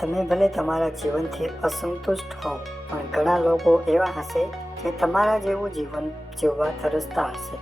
તમે ભલે તમારા જીવનથી અસંતુષ્ટ હો પણ ઘણા લોકો એવા હશે જે તમારા જેવું જીવન જીવવા તરસતા હશે.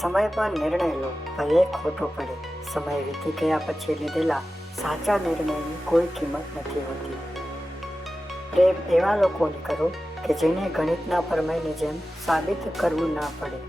સમય પર નિર્ણય લો, ભલે ખોટો પડે. સમય વીતી ગયા પછી લીધેલા સાચા નિર્ણયની કોઈ કિંમત નથી હોતી. પ્રેમ એવા લોકોને કરો કે જેને ગણિતના પ્રમેયની જેમ સાબિત કરવું ના પડે.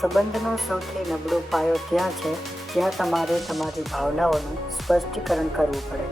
સંબંધનો સૌથી નબળો પાયો ત્યાં છે જ્યાં તમારે તમારી ભાવનાઓનું સ્પષ્ટીકરણ કરવું પડે.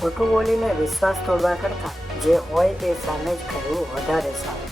ખોટું બોલીને વિશ્વાસ તોડવા કરતાં જે હોય તે સામે જ કરવું વધારે સારું.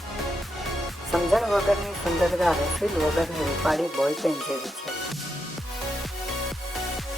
સમજણ વગરની સુંદરતા રસીલ વગરની રૂપાળી બોલપેન જેવી છે.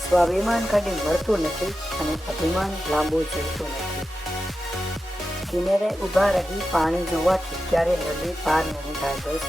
સ્વાભિમાન કદી મળતું નથી અને અભિમાન લાંબુ જીવતું નથી. કિનારે ઊભા રહી પાણી જોવાથી ક્યારે નદી પાર નહીં થાય દોસ્ત.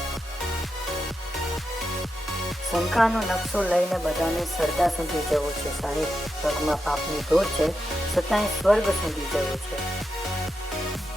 શંકાનો નકશો લઈને બધાને સરદા સુધી જવું છે સાહેબ. પગમાં પાપની દૂર છે, છતાંય સ્વર્ગ સુધી જવું છે.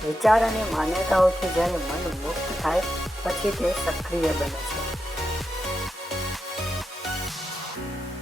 વિચાર અને માન્યતાઓથી જ્યારે મન મુક્ત થાય, પછી તે સક્રિય બને છે.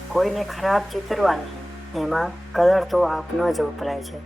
કોઈને ખરાબ ચિતરવા નહીં એમાં કલર તો આપનો જ વપરાય છે.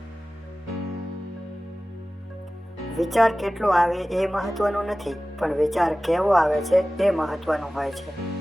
વિચાર કેટલો આવે એ મહત્વનું નથી, પણ વિચાર કેવો આવે છે એ મહત્વનું હોય છે.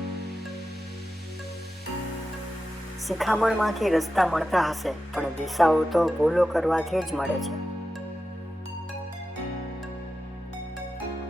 શિખામણમાંથી રસ્તા મળતા હશે, પણ દિશાઓ તો ભૂલો કરવાથી જ મળે છે.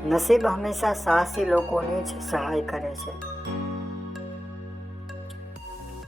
નસીબ હંમેશા સાહસી લોકોની જ સહાય કરે છે.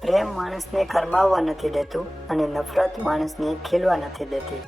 પ્રેમ માણસને કરમાવવા નથી દેતું અને નફરત માણસને ખીલવા નથી દેતી.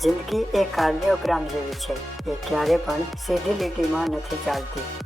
જિંદગી એ કાર્ડિયોગ્રામ જેવી છે, એ ક્યારે પણ સીધી લીટીમાં નથી ચાલતી.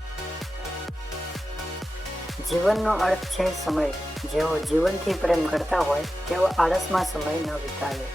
જીવનનો અર્થ છે સમય. જેઓ જીવનથી પ્રેમ કરતા હોય, તેઓ આળસમાં સમય ન વિતાવે.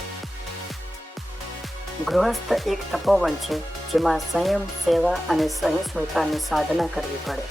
ગૃહસ્થ એક તપોવન છે, જેમાં સંયમ, સેવા અને સહિષ્ણુતાની સાધના કરવી પડે.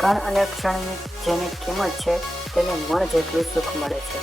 કણ અને ક્ષણની જેની કિંમત છે, તેને મણ જેટલું સુખ મળે છે.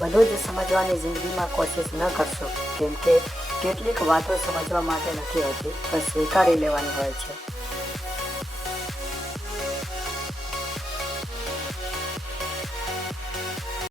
બધું જ સમજવાની જિંદગીમાં કોશિશ ન કરશો, કેમ કે કેટલીક વાતો સમજવા માટે નથી હોતી, પણ સ્વીકારી લેવાની હોય છે.